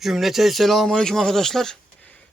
Cümlete selamun aleyküm arkadaşlar.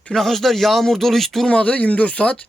Dün arkadaşlar yağmur dolu hiç durmadı 24 saat.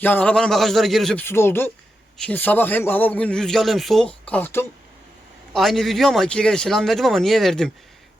Yani arabanın bagajları geri söp su doldu. Şimdi sabah hem hava bugün rüzgarlı hem soğuk kalktım. Aynı video ama iki kere selam verdim ama niye verdim?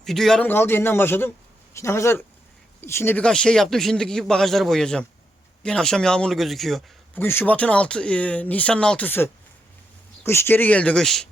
Video yarım kaldı yeniden başladım. Şimdi arkadaşlar içinde birkaç şey yaptım. Şimdiki bagajları boyayacağım. Gene akşam yağmurlu gözüküyor. Bugün Şubat'ın 6, e, Nisan'ın 6'sı. Kış geri geldi kış.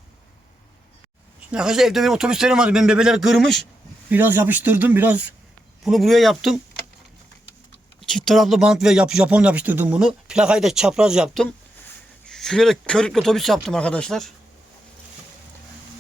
Şimdi arkadaşlar evde benim otobüslerim vardı. Benim bebeler kırmış. Biraz yapıştırdım. Biraz bunu buraya yaptım. Çift taraflı bant ve yap, Japon yapıştırdım bunu. Plakayı da çapraz yaptım. Şuraya da körüklü otobüs yaptım arkadaşlar.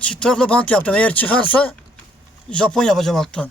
Çift taraflı bant yaptım. Eğer çıkarsa Japon yapacağım alttan.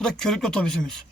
Bu da körüklü otobüsümüz.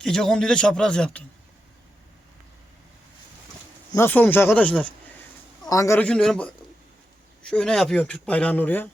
Gece konduyu da çapraz yaptım. Nasıl olmuş arkadaşlar? Ankara gücünün önü, şu öne yapıyorum Türk bayrağını oraya.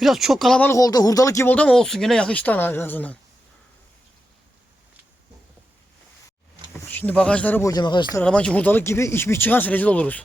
Biraz çok kalabalık oldu. Hurdalık gibi oldu ama olsun. Yine yakıştı en azından. Şimdi bagajları boyayacağım arkadaşlar. Arabanın içi hurdalık gibi iş bir çıkarsa rezil oluruz.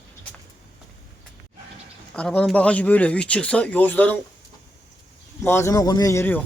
Arabanın bagajı böyle. Hiç çıksa yolcuların malzeme koymaya yeri yok.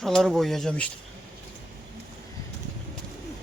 Şuraları boyayacağım işte.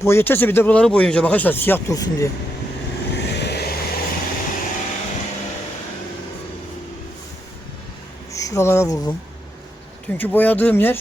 Boya yeterse bir de buraları boyayacağım arkadaşlar siyah dursun diye. Şuralara vururum. Çünkü boyadığım yer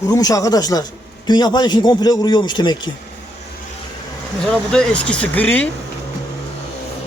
kurumuş arkadaşlar. Dün yapan için komple kuruyormuş demek ki. Mesela bu da eskisi gri.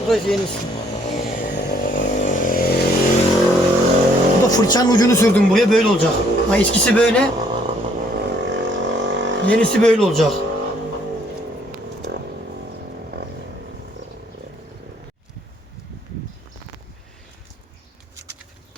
Bu da yenisi. Bu da fırçanın ucunu sürdüm buraya böyle olacak. Ha, eskisi böyle. Yenisi böyle olacak.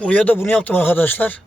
Buraya da bunu yaptım arkadaşlar.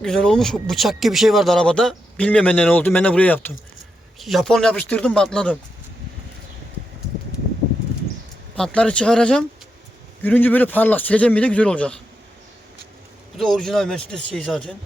Güzel olmuş. Bıçak gibi bir şey vardı arabada. Bilmiyorum benden ne oldu. Ben de buraya yaptım. Japon yapıştırdım bantladım. Bantları çıkaracağım. Görünce böyle parlak sileceğim bir de güzel olacak. Bu da orijinal Mercedes şey zaten.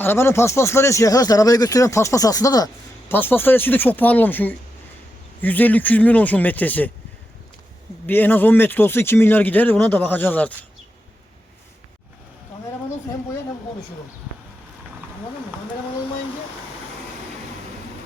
Arabanın paspasları eski arkadaşlar. Arabaya götüren paspas aslında da paspaslar eski de çok pahalı olmuş. 150-200 milyon olmuş metresi. Bir en az 10 metre olsa 2 milyar gider. Buna da bakacağız artık. Kameraman olsa hem boyar hem konuşurum. Anladın mı? Kameraman olmayınca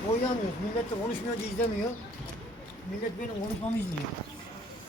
boyayamıyoruz. Millet de konuşmuyor diye izlemiyor. Millet benim konuşmamı izliyor.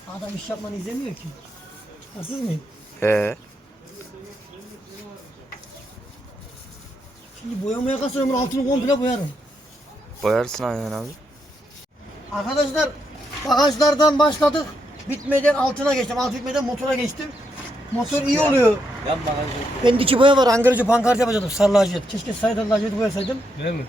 Adam iş yapmanı izlemiyor ki. Haksız mıyım? He. Şimdi boyamaya kalksam ömür altını komple boyarım. Boyarsın aynen abi. Arkadaşlar bagajlardan başladık. Bitmeden altına geçtim. Alt bitmeden motora geçtim. Motor iyi oluyor. Yan bagajı. Bendeki boya var. Ankaracı pankart yapacaktım. Sarı lacivert. Keşke sarı lacivert boyasaydım. Değil mi?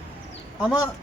Ama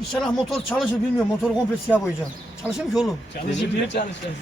inşallah motor çalışır bilmiyorum. Motoru komple siyah boyayacağım. Çalışır mı ki oğlum? Çalışır diye çalışarsın.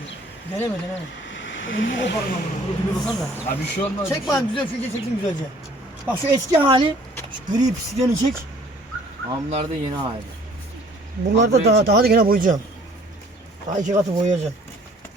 Deneme deneme. Elimi koparım ama. Bunu basan da. Abi bir şey olmaz. Çek bakayım güzel şu çeksin güzelce. Bak şu eski hali. Şu gri pisliklerini çek. Hamlar da yeni hali. Bunları da daha, daha da gene boyayacağım. Daha iki katı boyayacağım.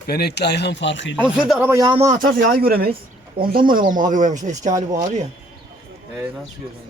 Benekli Ayhan farkıyla. Ama de araba yağma atarsa yağı göremeyiz. Ondan mı acaba mavi boyamışlar? Eski hali bu hali ya. Ee nasıl görüyorsun?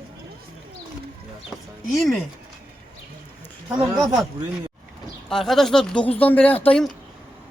İyi mi? Tamam kapat. Arkadaşlar 9'dan beri ayaktayım.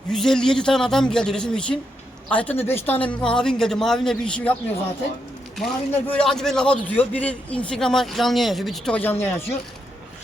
157 tane adam geldi resim için. Ayrıca da 5 tane mavin geldi. Mavinle bir işim yapmıyor zaten. Mavinler böyle anca beni lafa tutuyor. Biri Instagram'a canlı yayın açıyor, bir TikTok'a canlı yayın açıyor.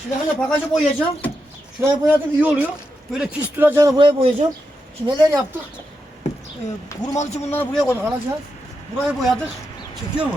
Şimdi hani bagajı boyayacağım. Şurayı boyadım iyi oluyor. Böyle pis duracağını buraya boyayacağım. Şimdi neler yaptık? Ee, kurumalı için bunları buraya koyduk alacağız. Burayı boyadık. Çekiyor mu?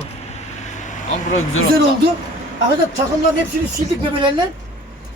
Ama bura güzel, Güzel oldu. Arkadaşlar takımların hepsini sildik bebelerle.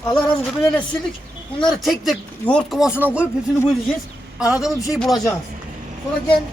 Allah razı olsun böyle sildik. Bunları tek tek yoğurt kovasına koyup hepsini böleceğiz. Aradığımız bir şey bulacağız. Sonra gel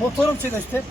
motorum çek işte.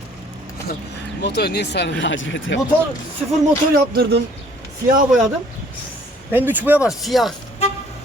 Motor niye sarı lacivert yaptın? Motor sıfır motor yaptırdım. Siyah boyadım. Bende üç boya var siyah.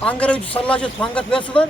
Ankara ücü sarı lacivert pangat boyası var.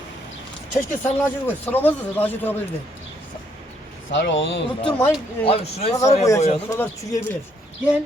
Keşke sarı lacivert koy. Olmazdı da lacivert olabilirdi. Sarı olur. Unutturmayın. e, Abi şurayı şuraları sarıya boyayalım. Şuralar çürüyebilir. Gel.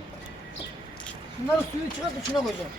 Bunları suyu çıkart içine koyacağım.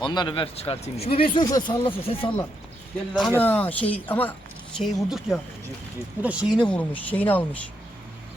Onları ver çıkartayım Şu bebeği şöyle sallasın sen salla. Gel lan gel. Ana şey ama şeyi vurduk ya. Cip cip. Bu da şeyini vurmuş. Şeyini almış.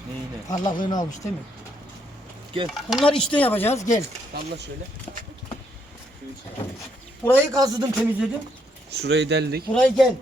Neyine? Parlaklığını almış değil mi? Gel. Bunları içten yapacağız. Gel. Salla şöyle. Burayı kazıdım temizledim. Şurayı deldik. Burayı gel.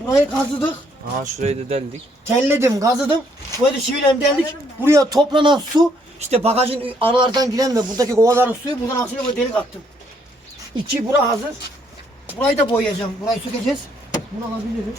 Burayı kazıdık. Aha şurayı da deldik. Telledim, kazıdım. Da çiviyle deldik. Buraya toplanan su işte bagajın aralardan giren ve buradaki kovaların suyu buradan aksine böyle delik attım. İki bura hazır. Burayı da boyayacağım. Burayı sökeceğiz. Bunu alabilirim.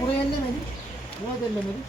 Burayı ellemedik. Burayı da ellemedik.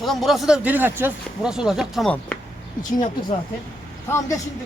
Zaten burası da delik açacağız. Burası olacak. Tamam. İçini yaptık zaten. Tamam gel şimdi.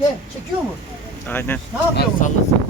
Gel. Çekiyor mu? Aynen. Ne yapıyor? Hadi salla sen.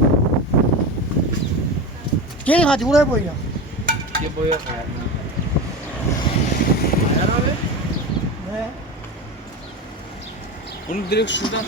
Gelin hadi buraya boyayalım. Gel boya. Ayar abi. Ne? Bunu direkt şuradan.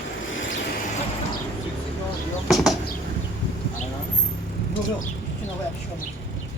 Yok yok. Üstüne bayağı bir şey olmaz.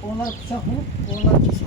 Onları bıçak bulup onları kesik.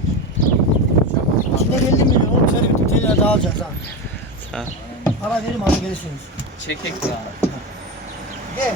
İçine geldi mi? Onu söyle bir tane daha alacağız ha. Tamam. Para verim hadi gelirsiniz. Çekek ya. Gel.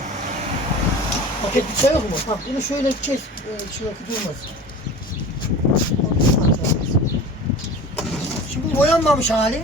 Paket bir şey yok mu? Ha, bunu şöyle kes. Ee, şöyle durmaz. Şimdi bu boyanmamış hali.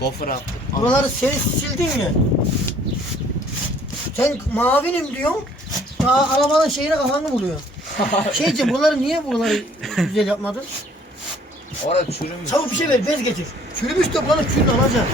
Gofur attık. Buraları seni sildin mi? Sen mavinim diyorsun. Daha arabanın şeyine kafanı buluyor. Şeyci buraları niye buraları güzel yapmadın? Orada çürümüş. Çabuk bir şey ver, bez getir. Çürümüş de buranın külünü alacak.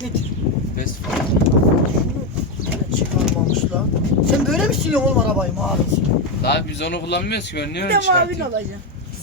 Getir. Bes falan. Şunu çıkarmamışlar. Sen böyle mi arabayı mavisi? Daha biz onu kullanmıyoruz ki ben niye Bir öyle de mavin çıkartayım? olacak.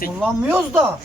Kullanmıyoruz da.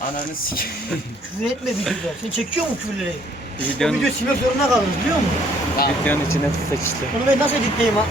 Ananı sikeyim. Küfür etme videoda. Sen çekiyor musun küfürleri? O Videonun, video silmek zorunda kalırız biliyor musun? Tamam. videonun içine sıçtı. Bunu ben nasıl editleyeyim ha?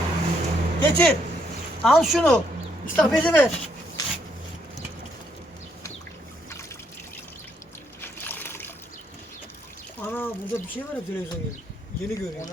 Getir. Al şunu. Islak bezi ver. Ana burada bir şey var ya televizyon gibi. Yeni görüyorum.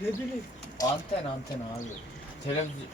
Ne bileyim. Anten anten abi. Televizyon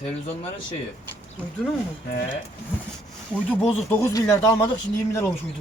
televizyonların şeyi. Uydunun mu? He. Uydu bozuk. 9 milyar da almadık. Şimdi 20 milyar olmuş uydu.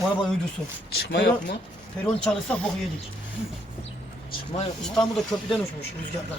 Bu arabanın uydusu. Çıkma yok mu? Peron çalışsak bok yedik. Çıkma yok mu? İstanbul'da köprüden uçmuş rüzgardan.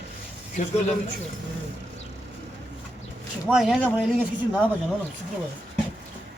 Köprüden mi? uçuyor. Çıkmayı nereden buraya elin eskisi ne yapacaksın oğlum? Sıfır olacak.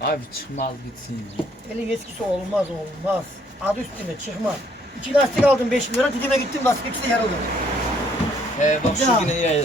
Abi çıkmaz gitsin ya. Elin eskisi olmaz olmaz. Adı üstünde çıkmaz. İki lastik aldım 5 bin lira. Didim'e gittim lastik ikisi yarıldı. He bak şu Ya. yine ya. ya.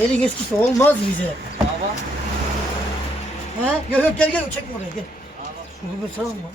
Elin eskisi olmaz bize. Ama He? Yok yok gel gel çekme oraya gel. Şunu bir saralım mı?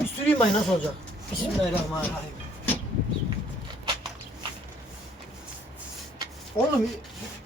Bir süreyim ben nasıl olacak? Bismillahirrahmanirrahim. Oğlum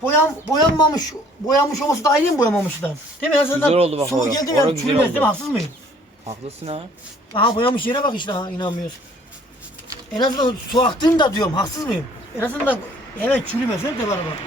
boyan, boyanmamış, boyanmış olması daha iyi mi boyamamışlar? Değil mi? En azından Güzel oldu bak Su orada. geldi Orada yani güzel çürümez oldu. değil mi? Haksız mıyım? haklısın ha. Aha boyamış yere bak işte ha inanmıyorsun. En azından su aktığında diyorum haksız mıyım? En azından hemen çürümez değil mi bana bak.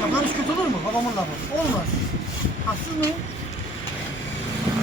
Yapılan iş kötü olur mu? Babamın lafı. Olmaz. Haksız mıyım?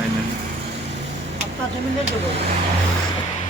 Aynen. Hatta demirler de böyle.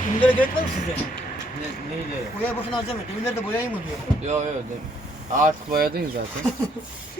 Demirlere gerek var mı size? Ne, neydi? Boyaya boşuna harcamayın. Demirler de boyayayım mı diyor. Yok yok de. Artık boyadın zaten.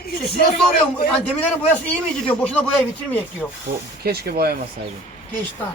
İşte size soruyorum. Yani demirlerin boyası iyi miydi diyor. Boşuna boyayı bitirmeyek diyor. Bu, keşke boyamasaydın. Geç lan.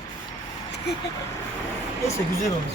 Neyse güzel olmuş.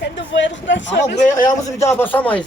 Sen de boyadıktan sonra Ama buraya ayağımızı bir daha basamayız.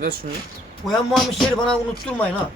Ver şunu. Boyanmamış yeri bana unutturmayın ha.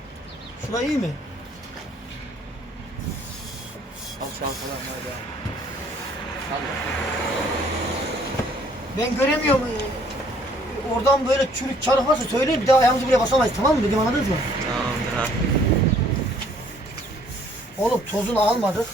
Şura iyi mi? Al çalkalan hadi. Al. Ben göremiyorum. Oradan böyle çürük çarık varsa söyleyin bir daha ayağımızı buraya basamayız tamam mı dedim anladınız mı? Tamamdır ha. Oğlum tozunu almadık.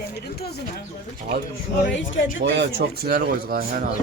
Demirin tozunu almadık. Abi Orayı hiç kendin boya çok tiner koyduk Ayhan abi.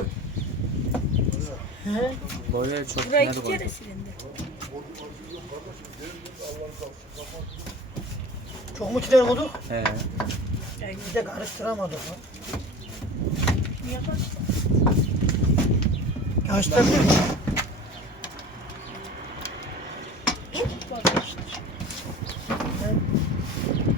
He? Boya çok Burayı tiner iki koyduk. kere silindi. Çok mu tiner koyduk? He. Yani Bir de karıştıramadık ha. niye kaçtın? Karıştırabilir miyim?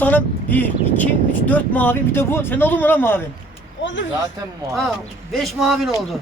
Tane 1, 2, 3, 4 mavi bir de bu. Senin oldu mu lan mavin? Olur. Zaten muavin. Ha 5 mavin oldu.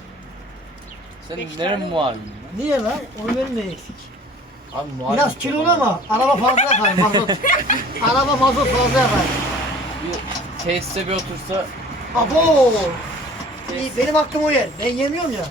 Senin Beş neren tane- muavin? lan? Niye lan? Onu benim de eksik. Abi muavin. Biraz kilolu ama araba fazla yakar mazot. araba mazot fazla yakar. Bir tesise bir otursa Abo! İyi, benim hakkım o yer. Ben yemiyorum ya.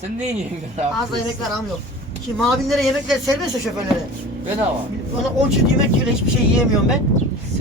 sen ne yiyorsun? Ne Az da yapıyorsun? yemekler am yok. Şimdi mavinlere yemekler serbest ya şoförlere. Bedava. Bana 10 çeşit yemek yiyor hiçbir şey yiyemiyorum ben.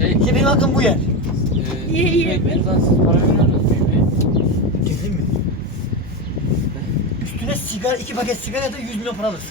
Şey, İşte benim hakkım bu yer. e, Ye, ye. şey, Buradan siz para veriyorsunuz değil mi? Değil mi? Üstüne sigara, iki paket sigara da 100 milyon para alırsın.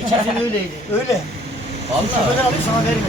Geçen sene öyleydi. Öyle. Valla. alıyor sana vermiyor.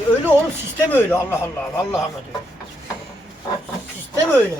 E, öyle oğlum sistem öyle. Allah Allah. Vallahi diyor. Sistem öyle.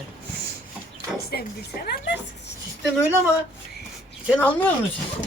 İşte bilsen anlarsın. Sistem öyle ama sen almıyor musun siz?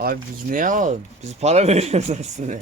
Abi biz ne alalım? Biz para veriyoruz aslında.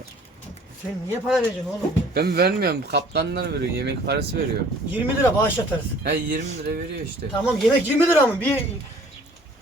Sen niye para vereceksin oğlum? Ben vermiyorum. Kaptanlar veriyor. Yemek parası veriyor. 20 lira bağış atarsın. Ha 20 lira veriyor işte. Tamam yemek 20 lira mı? Bir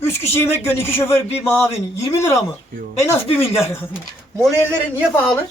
3 kişi yemek gönder, iki şoför bir mavin. 20 lira mı? Yok. En az 1 milyar. Monerleri niye pahalı?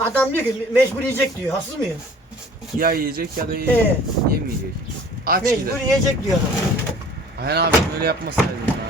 Adam diyor ki mecbur yiyecek diyor. Haksız mıyım? Ya yiyecek ya da Ee. yiyecek. Yemeyecek. Aç Mecbur gider. yiyecek diyor adam. Ayhan abi böyle yapmasaydın ya.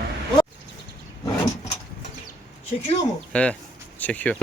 Çekiyor mu? He. Çekiyor.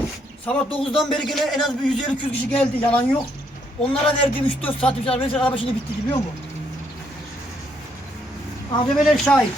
Sabah 9'dan beri gene en az bir 150-200 kişi geldi. Yalan yok. Onlara verdiğim 3-4 saat bir şey. Araba şimdi bitti biliyor musun? AVM'ler şahit.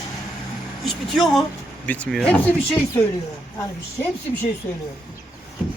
İş bitiyor mu? Bitmiyor. Hepsi bir şey söylüyor. Yani bir şey, hepsi bir şey söylüyor.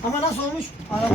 Ama nasıl olmuş? Araba.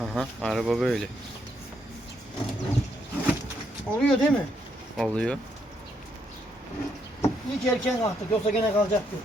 Aha. Araba böyle. Oluyor değil mi? Oluyor. İyi ki erken kalktık yoksa gene kalacaktı.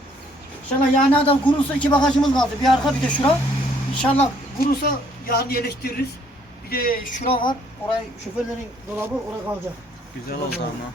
İnşallah yani adam kurulsa iki bagajımız kaldı. Bir arka bir de şura. İnşallah kurulsa yarın yerleştiririz. Bir de şura var. Orayı şoförlerin dolabı oraya kalacak. Güzel oldu ama.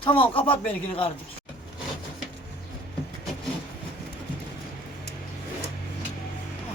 Tamam kapat benimkini kardeş.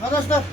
Arkadaşlar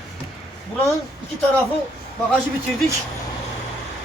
buranın iki tarafı bagajı bitirdik.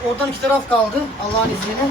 Oradan iki taraf kaldı Allah'ın izniyle.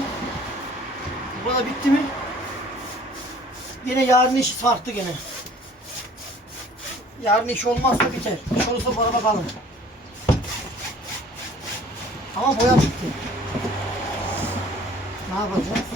Burada bitti mi? Yine yarın iş sarktı gene. Yarın iş olmazsa biter. İş olursa bana bakalım. Ama boya bitti. Ne yapacağız?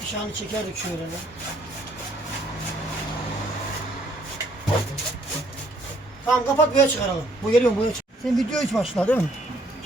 Bir şanı çekerdik şöyle de. Tamam kapat boya çıkaralım. Bu geliyor boya çık- Sen video hiç başla değil mi?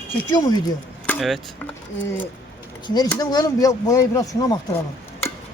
Çekiyor mu video? Evet. Ee, Çinler içine koyalım boya- boyayı biraz şuna mı aktaralım?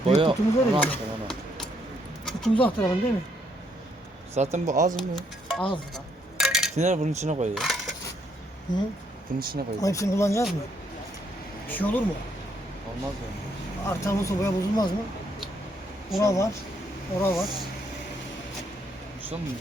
Büyük Boya. kutumuza Onu verelim. attır, onu. Kutumuza aktaralım değil mi? Zaten bu az mı? Az. Tiner bunun içine koy ya. Hı? Bunun içine koy. Ama hepsini kullanacağız mı? Bir şey olur mu? Olmaz mı? Artan olsa boya bozulmaz mı? Ora var. Ora var. Olmaz. Bir şey olmaz.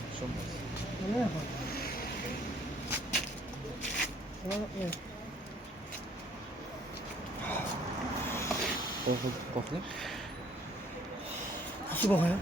Ne yapalım? Ora yok. Bak bak bakayım. Bakıyor?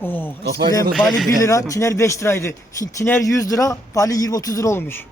Oo, Kafayı eskiden Bali ya. 1 lira, Tiner 5 liraydı. Şimdi Tiner 100 lira, Bali 20-30 lira olmuş.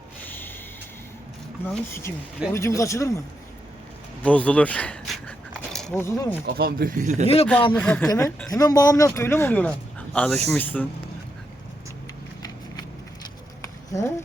Nasıl sikim? Orucumuz açılır mı? Bozulur. Bozulur mu? Kafam böyle. Niye öyle bağımlılık yaptı hemen? Hemen bağımlı yaptı öyle mi oluyor lan? Alışmışsın. He?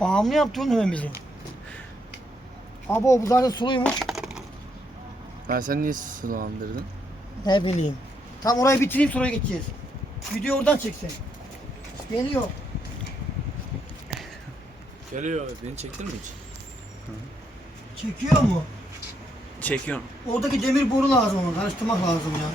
Bağımlı yaptı oğlum hemen bizi. Abi o bu zaten suluymuş. Ha sen niye sulandırdın? Ne bileyim. Tam orayı bitireyim sonra geçeceğiz. Video oradan çeksin. Geliyor. Geliyor. Beni çektin mi hiç? Çekiyor mu? Çekiyorum. Oradaki demir boru lazım ama karıştırmak lazım ya.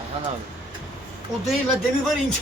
Ayhan abi. O değil la demir var ince.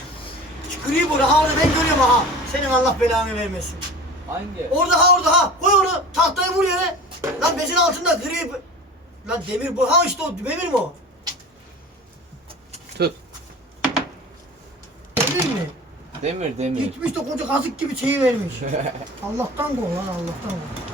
Gri boru ha orada ben görüyorum ha. Senin Allah belanı vermesin. Hangi? Orada ha orada ha. Koy onu tahtayı vur yere. Lan bezin altında gri. Lan demir boru ha işte o demir mi o? Tut. Demir mi? Demir demir. Gitmiş de koca kazık gibi şeyi vermiş. Allah'tan kork lan Allah'tan kork.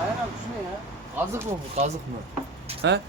Ayhan abi şu ne ya? Kazık mı bu? Kazık mı? He? Lan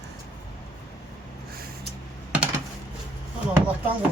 Allah'tan korkma.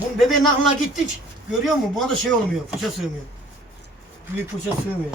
Bunun bebeğin aklına gittik. Görüyor musun? Buna da şey olmuyor. Fırça sığmıyor. Büyük fırça sığmıyor.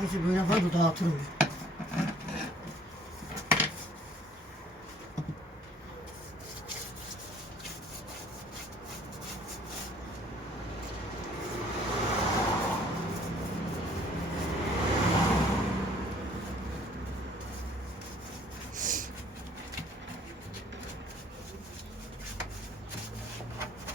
Neyse böyle yapar da dağıtırım.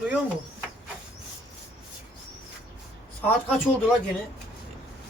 Duyuyor musun? Saat kaç oldu la gene?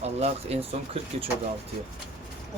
Allah en son 40 geçiyordu 6'ya.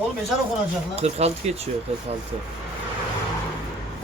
Oğlum ezan okunacak lan. 46 geçiyor 46.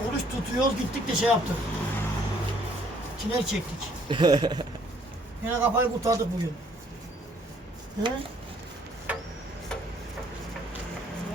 Oruç tutuyoruz gittik de şey yaptık. Tiner çektik. Yine kafayı kurtardık bugün. He?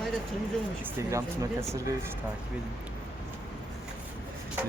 Gayret temiz olmuş. Instagram Tuna Kasırga 3 takip edin.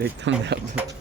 Reklam da yaptım.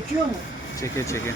Çekiyor mu? Çeke çeke.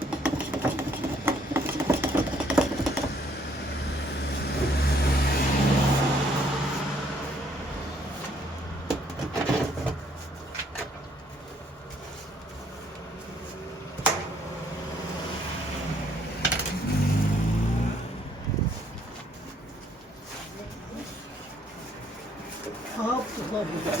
Ne yaptık lan biz?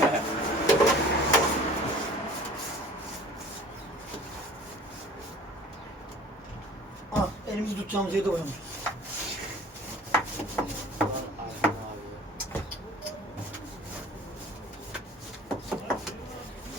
Ah, elimizi tutacağımız yerde boyamış.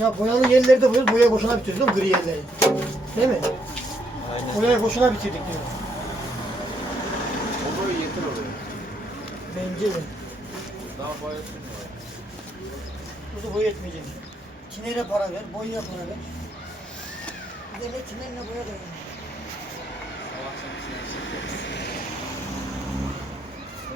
Ya boyalı yerleri de boyuyoruz, boyayı boşuna bitiriyoruz değil mi? Gri yerleri. Değil mi? Aynen. Boyayı boşuna bitirdik diyor. O boyu yeter oraya. Bence de. Daha boya sürmüyor. Burada boya etmeyecek. Tinere para ver, boyaya para ver. Bir de ne tinerle boya da ver.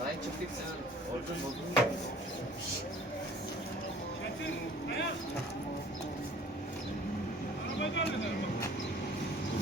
Lan çıktık sen orijinal bozdun mu?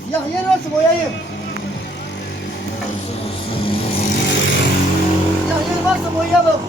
Siyah yer varsa boyayayım. Siyah yer varsa boyayalım.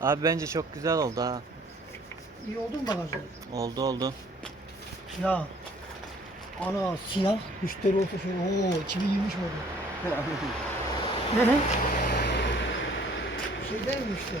Abi bence çok güzel oldu ha. İyi oldu mu bagajı? Oldu oldu. Ya. Ana siyah müşteri olsa şöyle ooo içimi yemiş mi oldu? Hı hı. Şey der mi müşteri?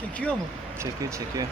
Çekiyor mu? Çekiyor çekiyor.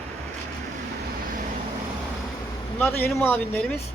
Bunlar da yeni muavinlerimiz.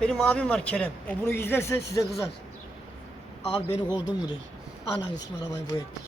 Benim abim var Kerem. O bunu izlerse size kızar. Abi beni kovdun mu Anhang ist meiner mein Projekt.